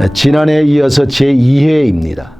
네, 지난해에 이어서 제2회입니다.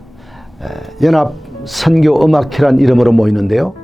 연합 선교 음악회란 이름으로 모이는데요.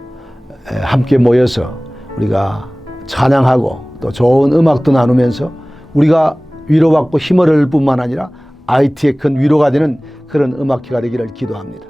에, 함께 모여서 우리가 찬양하고 또 좋은 음악도 나누면서 우리가 위로받고 힘을 얻을 뿐만 아니라 IT의 큰 위로가 되는 그런 음악회가 되기를 기도합니다.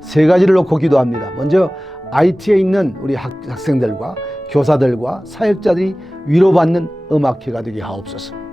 세 가지를 놓고 기도합니다. 먼저 IT에 있는 우리 학, 학생들과 교사들과 사역자들이 위로받는 음악회가 되게 하옵소서.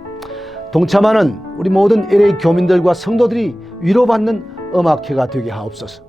동참하는 우리 모든 LA 교민들과 성도들이 위로받는 음악회가 되게 하옵소서.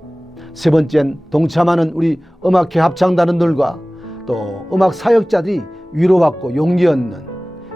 세 번째는 동참하는 우리 음악회 합창단원들과 또 음악 사역자들이 위로받고 용기 얻는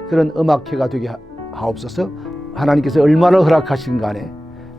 그런 음악회가 되게 하- 하옵소서. 하나님께서 얼마나 허락하신 간에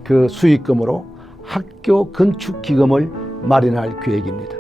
그 수익금으로 학교 건축 기금을 마련할 계획입니다.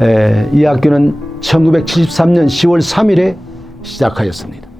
에, 이 학교는 1973년 10월 3일에 시작하였습니다.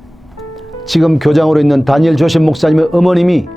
지금 교장으로 있는 다니엘 조셉 목사님의 어머님이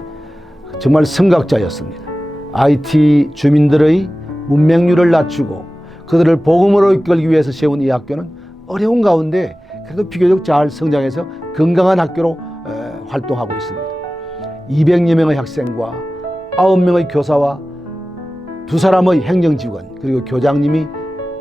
정말 성각자였습니다. IT 주민들의 문맹률을 낮추고 그들을 복음으로 이끌기 위해서 세운 이 학교는 어려운 가운데 그래도 비교적 잘 성장해서 건강한 학교로 에, 활동하고 있습니다. 200여 명의 학생과 9명의 교사와 두 사람의 행정직원 그리고 교장님이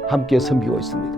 함께 섬기고 있습니다.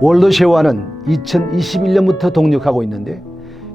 월드쉐어와는 2021년부터 동력하고 있는데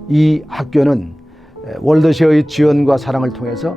이 학교는 월드쉐어의 지원과 사랑을 통해서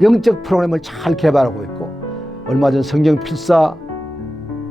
영적 프로그램을 잘 개발하고 있고 얼마 전 성경 필사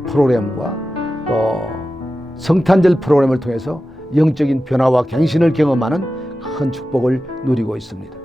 프로그램과 또 성탄절 프로그램을 통해서 영적인 변화와 갱신을 경험하는 큰 축복을 누리고 있습니다.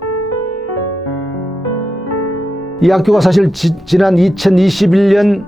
이 학교가 사실 지, 지난 2021년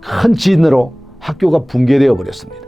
큰 지진으로 학교가 붕괴되어 버렸습니다.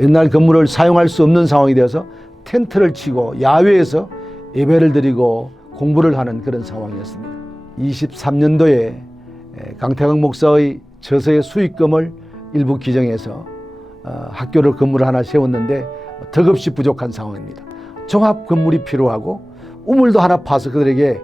옛날 건물을 사용할 수 없는 상황이 되어서 텐트를 치고 야외에서 예배를 드리고 공부를 하는 그런 상황이었습니다. 23년도에 강태강 목사의 저서의 수익금을 일부 기정해서 어, 학교를 건물을 하나 세웠는데 덕없이 부족한 상황입니다. 종합 건물이 필요하고 우물도 하나 파서 그들에게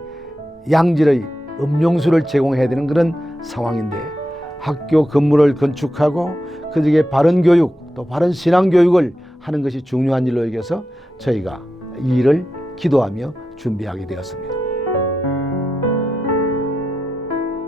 양질의 음용수를 제공해야 되는 그런 상황인데 학교 건물을 건축하고 그들에게 바른 교육 또 바른 신앙 교육을 하는 것이 중요한 일로 여겨서 저희가 이 일을 기도하며 준비하게 되었습니다.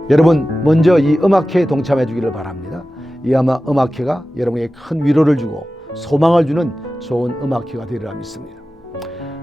여러분 먼저 이 음악회에 동참해 주기를 바랍니다. 이 아마 음악회가 여러분에게 큰 위로를 주고 소망을 주는 좋은 음악회가 되리라 믿습니다.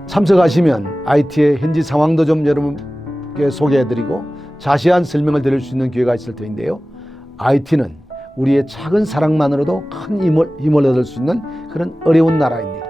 참석하시면 IT의 현지 상황도 좀 여러분께 소개해드리고 자세한 설명을 드릴 수 있는 기회가 있을 터인데요. IT는 우리의 작은 사랑만으로도 큰 힘을, 힘을 얻을 수 있는 그런 어려운 나라입니다.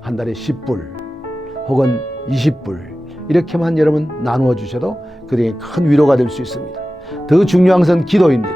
한 달에 10불 혹은 20불 이렇게만 여러분 나누어 주셔도 그들에게 큰 위로가 될 수 있습니다. 더 중요한 것은 기도입니다.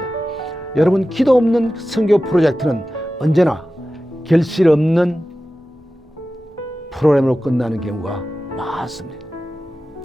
여러분 기도 없는 선교 프로젝트는 언제나 결실 없는 프로그램으로 끝나는 경우가 많습니다.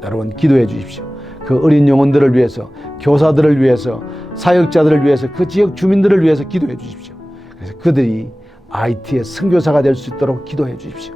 여러분 기도해 주십시오. 그 어린 영혼들을 위해서, 교사들을 위해서, 사역자들을 위해서, 그 지역 주민들을 위해서 기도해 주십시오. 그래서 그들이 IT의 선교사가 될 수 있도록 기도해 주십시오.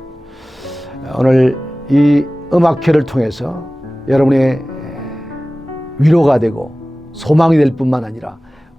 오늘 이 음악회를 통해서 여러분의 위로가 되고 소망이 될 뿐만 아니라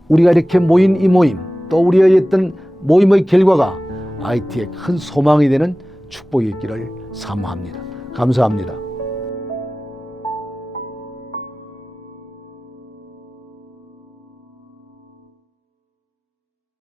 우리가 이렇게 모인 이 모임 또 우리의 어떤 모임의 결과가 IT의 큰 소망이 되는 축복이 있기를 사모합니다. 감사합니다.